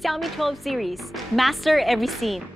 Xiaomi 12 series. Master every scene.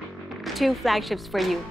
Two flagships for you.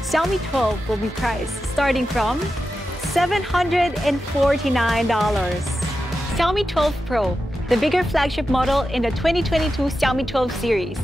Xiaomi 12 will be priced starting from $749. Xiaomi 12 Pro, the bigger flagship model in the 2022 Xiaomi 12 series.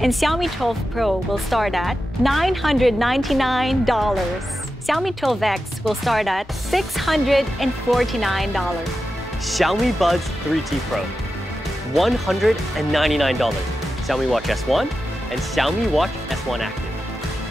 And Xiaomi 12 Pro will start at $999. Xiaomi 12X will start at $649. Xiaomi Buds 3T Pro, $199. Xiaomi Watch S1 and Xiaomi Watch S1 Active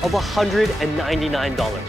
of $199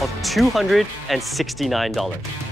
of $269.